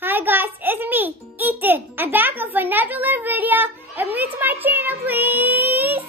Hi guys, it's me, Ethan. I'm back with another little video. If you're new to my channel, please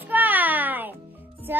subscribe. So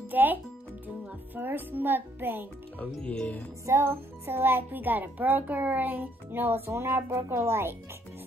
today I'm doing my first mukbang. Oh yeah. So so like we got a burger and you know what's on our burger like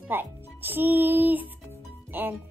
like cheese and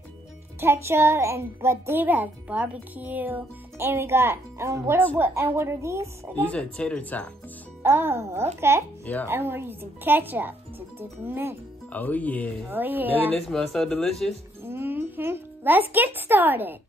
ketchup and but David has barbecue and we got um what are what and what are these? again? These are tater tots. Oh, okay. Yeah. And we're using ketchup to dip them in. Oh yeah. Oh, yeah. Doesn't this smell so delicious? Mm-hmm. Let's get started.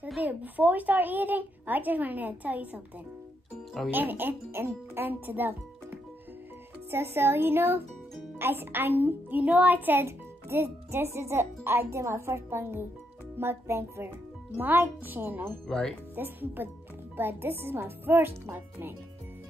So there, before we start eating, I just wanted to tell you something. Oh yeah. And and and and to them. So so you know, I, I, you know I said this this is a I did my first bungy mukbang for my channel. Right. This but but this is my first mukbang.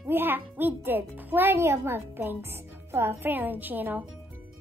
We have we did plenty of mukbangs for our family channel,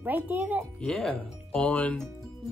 right, David? Yeah. On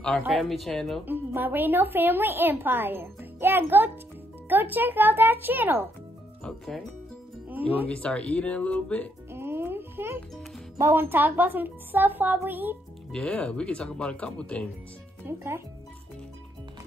our family channel. Mhm, Moreno Family Empire. Yeah, go go check out that channel. Okay. Mm-hmm. You want to get started eating a little bit? hmm But want to talk about some stuff while we eat? Yeah, we can talk about a couple things. Okay.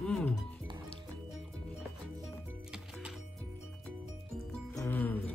Mmm. Mmm.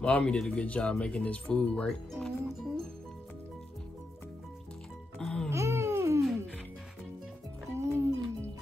Mommy did a good job making this food, right? Mm. Mm.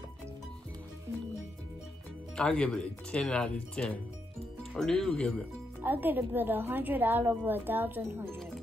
Mm. I give it a 10 out of 10. What do you give it? I'll get a a hundred out of a thousand hundred.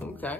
Okay.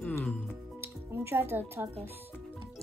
Mmm. I'm trying to tacos.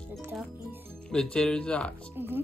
The Takis. The tater tots. Mm-hmm.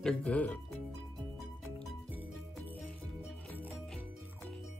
They're good.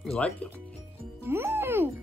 You like it? Mmm.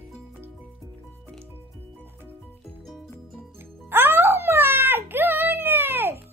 Oh my goodness!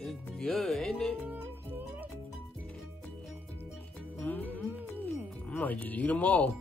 It's good, ain't it? Mm-hmm. I might just eat them all.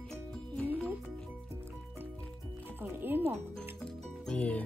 Mm-hmm. I'm gonna eat more. Yeah.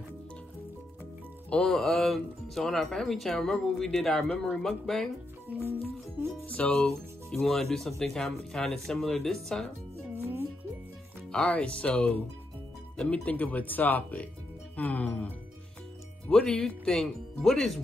On um, so on our family channel, remember when we did our memory mukbang? Mm-hmm. So you want to do something kind kind of similar this time? Mm-hmm. All right. So let me think of a topic. Hmm. What do you think? What is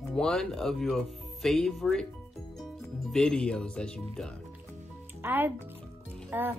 one of your favorite videos that you've done? I uh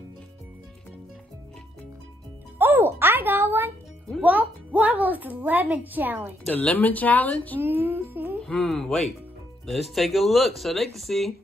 Oh, I got one. Hmm. Well, one was the lemon challenge. The lemon challenge? Mm-hmm. Hmm. Wait. Let's take a look so they can see.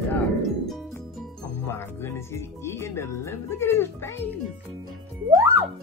Yeah. Oh my goodness, he's eating the lemon. Look at his face. Woo!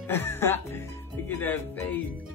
Look at that face.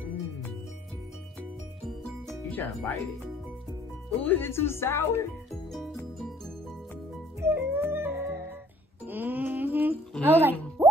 Mm. You trying to bite it? Ooh, is it too sour? Mm-hmm. I was like, Mm. woo!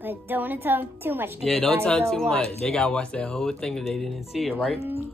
But don't want to tell them too much. Yeah, don't tell go too much. They gotta watch that whole thing if they didn't see it, right? Mhm.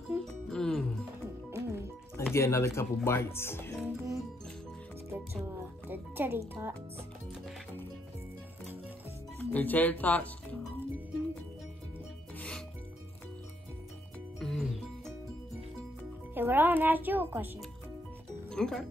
Mm. Mm. Let's get another couple bites. Mhm. Let's get to uh, the teddy tots. The tater tots. Mm. Okay, but I want to ask you a question. Okay.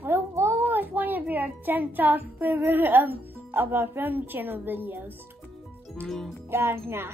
What, what was one of your 10 top favorite um, of our family channel videos? Mm. Uh, nah,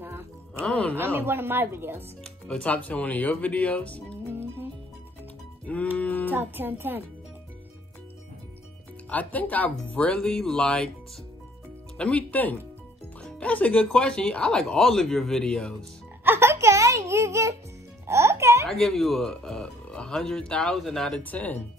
nah. I don't know. I mean, one of my videos. The top 10 one of your videos? Mm-hmm. Mm, Top 10, 10. I think I really liked. Let me think. That's a good question. I like all of your videos. Okay, you get. Okay, I give you a, a, a hundred thousand out of ten.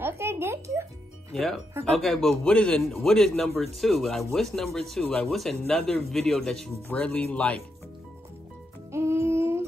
okay, thank you. Yep. Okay, but what is a what is number two? Like, what's number two? Like, what's another video that you really like? Mm.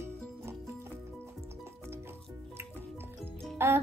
Uh,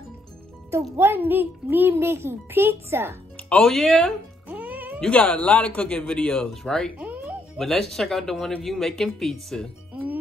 the one me me making pizza. Oh yeah, Mm, you got a lot of cooking videos, right? mm, But let's check out the one of you making pizza. mhm.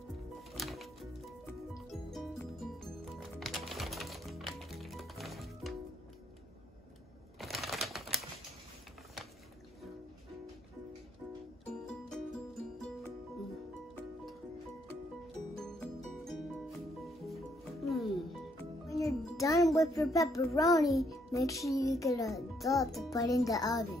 Done with your pepperoni, make sure you get a dollop to put in the oven.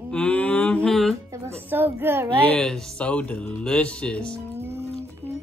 Mm-hmm. It was so good, right? Yeah, it's so delicious. hmm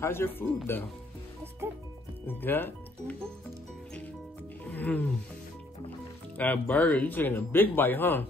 How's your food though? It's good. It's good? Mm. That burger, you taking a big bite, huh?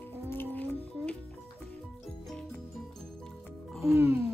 Mm-hmm.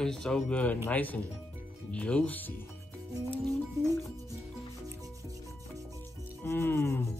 It's so good, nice and juicy. Mmm. Mm.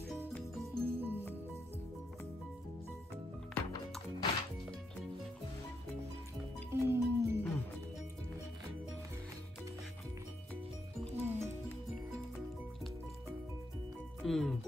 Mmm.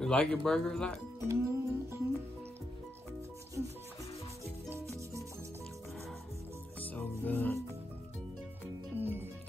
You like your burger a lot?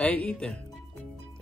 Hey, Ethan.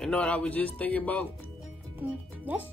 You know what I was just thinking about? Mm. Yes.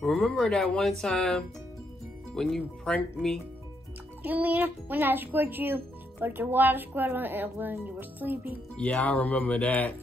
Remember that one time when you pranked me? You mean when I squirted you with the water squirt on and when you were sleeping? Yeah, I remember that.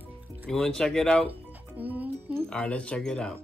You want to check it out? Mm-hmm. All right, let's check it out.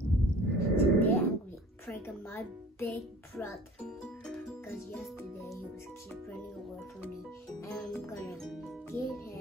Today I'm gonna prank on my big brother. Because yesterday he was keep running away from me. And I'm gonna get him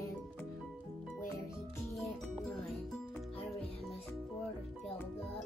squirter filled up.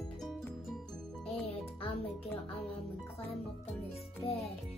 And I'm gonna get I'm, gonna climb up on his bed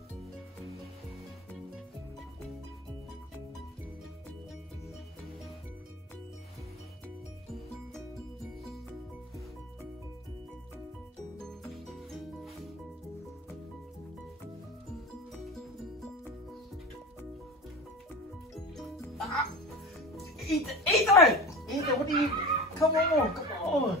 Ethan, Ethan, Ethan, what do you? Come on, come on.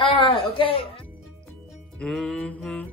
All right, okay. Mm-hmm.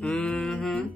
Mm-hmm.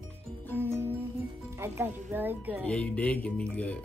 Mm-hmm. I got you really good. Yeah, you did get me good.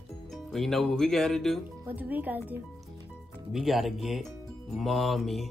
Well, you know what we gotta do? What do we gotta do? We gotta get mommy.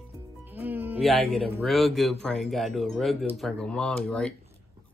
Mm, We gotta get a real good prank. Gotta do a real good prank on mommy, right?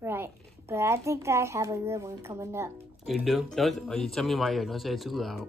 Right. But I think I have a good one coming up. You do? Don't. Oh, you tell me in my ear. Don't say it too loud.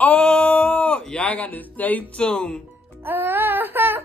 Oh, y'all gotta stay tuned. Uh-huh.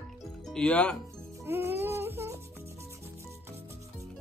Yeah. Mhm.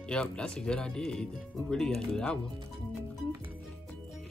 Yep, that's a good idea, Ethan. We really gotta do that one. Mhm.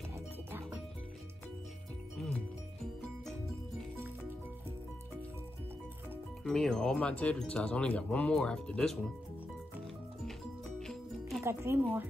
Gotta do that one. Mm. Me and all my tater tots. I only got one more after this one. I got three more.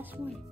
Last one.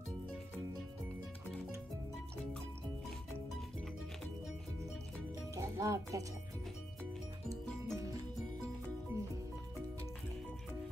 Got a lot of ketchup. Mm. Mm.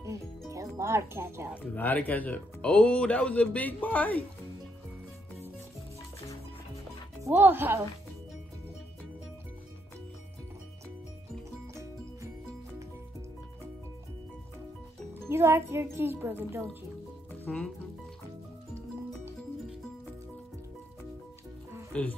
Mm. A lot of ketchup. A lot of ketchup. Oh, that was a big bite. Whoa! You like your cheeseburger, don't you? hmm It's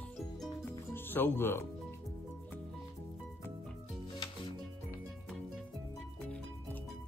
so good.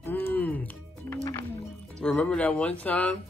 Mmm. Mm. Remember that one time?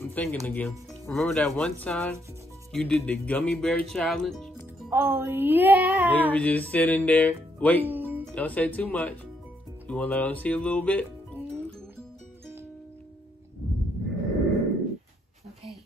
I'm thinking again. Remember that one time you did the gummy bear challenge? Oh yeah. We were just sitting there. Wait, Mm, don't say too much. You want to let them see a little bit? mm. Okay.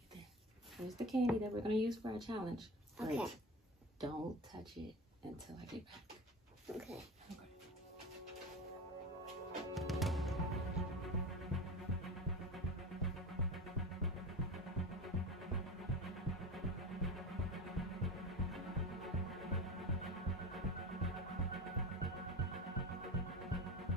Here's the candy that we're gonna use for our challenge. Okay. Don't touch it until I get back. Okay.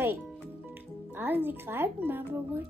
Wait. I think I remember one.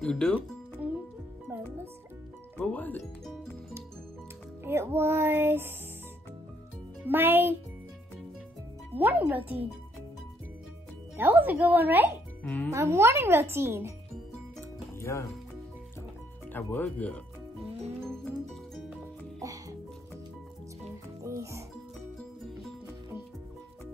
You do? Mm, What was it? What was it? It was my morning routine. That was a good one, right? My morning routine. Yeah. That was good.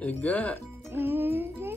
It's good. hmm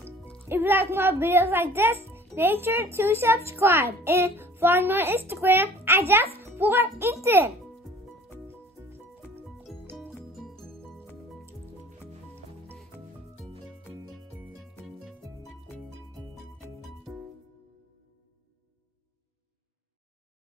If you like more videos like this, make sure to subscribe and follow me on Instagram at just for Ethan.